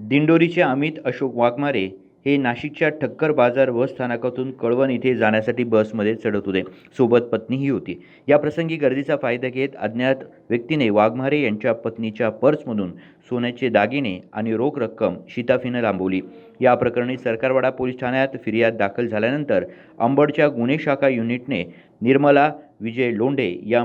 दिंडोरीचे अमित अशोक वाघमारे हे नाशिकच्या ठक्कर बाजार बस स्थानकातून कळवण इथे जाण्यासाठी बसमध्ये चढत होते. सोबत पत्नीही होती. या प्रसंगी गर्दीचा फायदा घेत अज्ञात व्यक्तीने वाघमारे यांच्या पत्नीच्या पर्समधून सोन्याचे दागिने आणि रोख रक्कम शिताफीनं लांबवली. या प्रकरणी सरकारवाडा पोलीस ठाण्यात फिर्याद दाखल झाल्यानंतर अंबडच्या गुन्हे शाखा युनिटने निर्मला विजय लोंढे या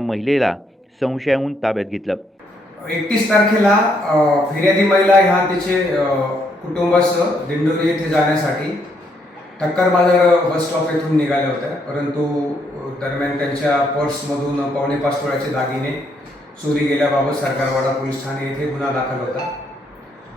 महिलेला संशयाहून ताब्यात घेतलं. एकतीस तारखेला फिर्यादी महिला ह्या तिचे कुटुंबासह दिंडोरी येथे जाण्यासाठी टक्कर बाजार बस स्टॉप येथून निघाल्या होत्या. परंतु दरम्यान त्यांच्या पर्समधून पावणे पाच तोळ्याचे दागिने चोरी गेल्याबाबत सरकारवाडा पोलीस ठाणे येथे गुन्हा दाखल होता.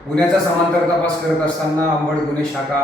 गुन्ह्याचा समांतर तपास करत असताना अंबड गुन्हे शाखा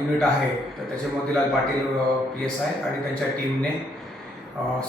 युनिट आहे. तर त्याचे Motilal Patil P S I आणि त्यांच्या टीमने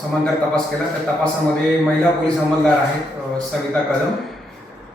समांतर तपास केला. त्या तपासामध्ये महिला पोलीस अंमलदार आहेत सविता कदम.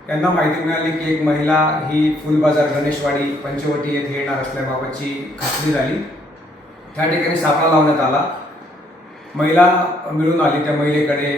यांना माहिती मिळाली की एक महिला ही फुलबाजार गणेशवाडी पंचवटी येथे येणार असल्याबाबतची खात्री झाली. त्या ठिकाणी सापळा लावण्यात आला. महिला मिळून आली. त्या महिलेकडे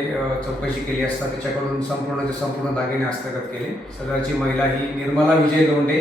चौकशी केली असता त्याच्याकडून संपूर्ण जे संपूर्ण दागिने हस्तगत केले. सदरची महिला ही निर्मला विजय लोंढे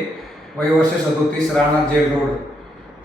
वयवर्ष सदोतीस राहणार जेल रोड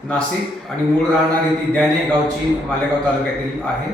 नाशिक. आणि मूळ राहणारी ती द्याने गावची मालेगाव तालुक्यातील आहे.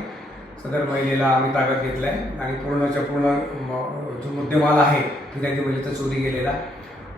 सदर महिलेला आम्ही ताब्यात घेतलाय आणि पूर्णच्या पूर्ण जो मुद्देमाल आहे फिर्यादी महिलेचा चोरी गेलेला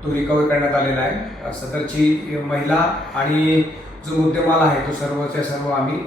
तो रिकवर करण्यात आलेला आहे. सदरची महिला आणि जो मुद्देमाल आहे तो सर्वच्या सर्व आम्ही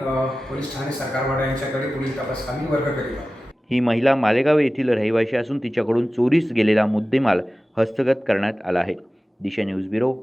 पोलीस ठाणे सरकारवाडा यांच्याकडे पोलीस आम्ही वर्ग करीत आहोत ही महिला मालेगाव येथील रहिवाशी असून तिच्याकडून चोरीस गेलेला मुद्देमाल हस्तगत करण्यात आला आहे. दिशा न्यूज ब्युरो